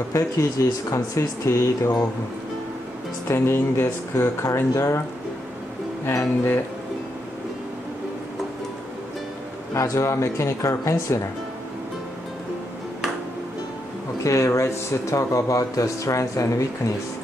The package is consisted of standing desk calendar and AHZOA mechanical pencil. Okay, let's talk about the strength and weakness.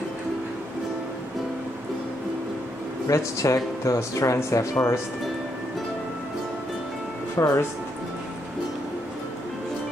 Let's check the strengths at first. First,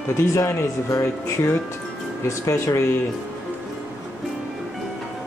the design is very cute, especially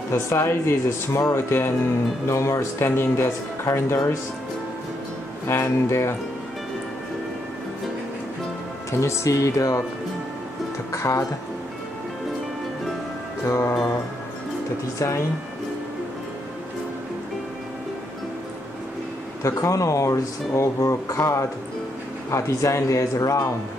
the size is smaller than normal standing desk calendars and uh, can you see the the card? The the design? The corners of a card are designed as round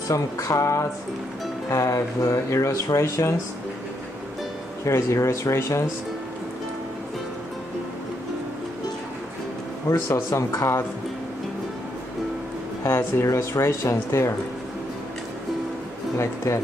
some cards have uh, illustrations. Here is illustrations. Also some cards has illustrations there like that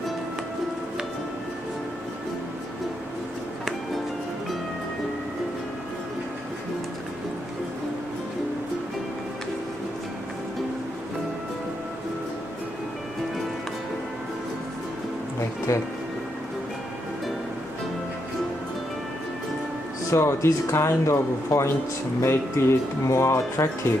so this kind of point make it more attractive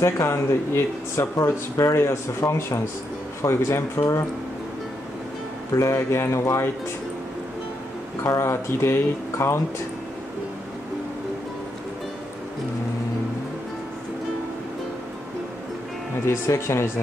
Second, it supports various functions. For example, black and white color D-Day count. Mm. This section is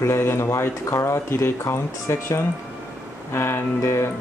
black and white color D-Day count section. And uh,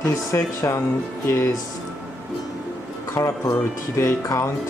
This section is colorful D-Day count.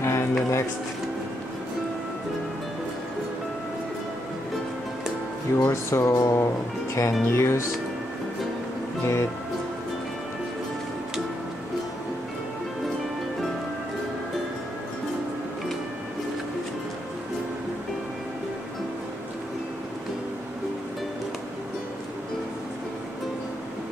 And the next you also can use it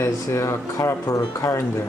as a calendar.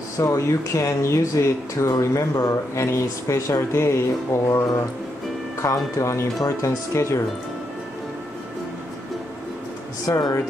So you can use it to remember any special day or count on important schedule. Third,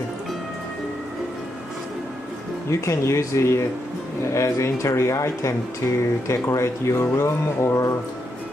you can use it as an interior item to decorate your room or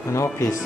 an office.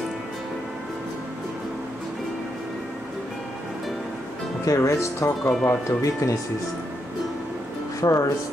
Okay, let's talk about the weaknesses. First,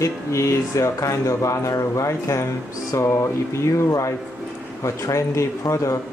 it is a kind of analog item, so if you like a trendy product,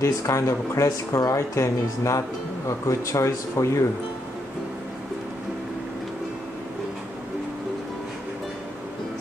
this kind of classical item is not a good choice for you.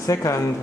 Second,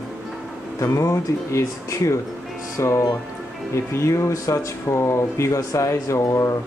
the mood is cute, so if you search for bigger size or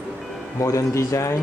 modern design,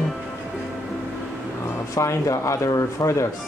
uh, find other products.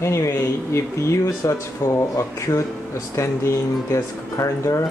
Anyway, if you search for a cute standing desk calendar,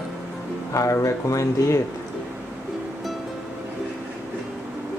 I recommend it.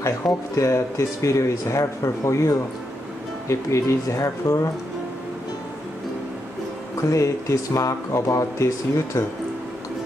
I hope that this video is helpful for you. If it is helpful, click this mark about this YouTube.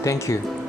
Thank you.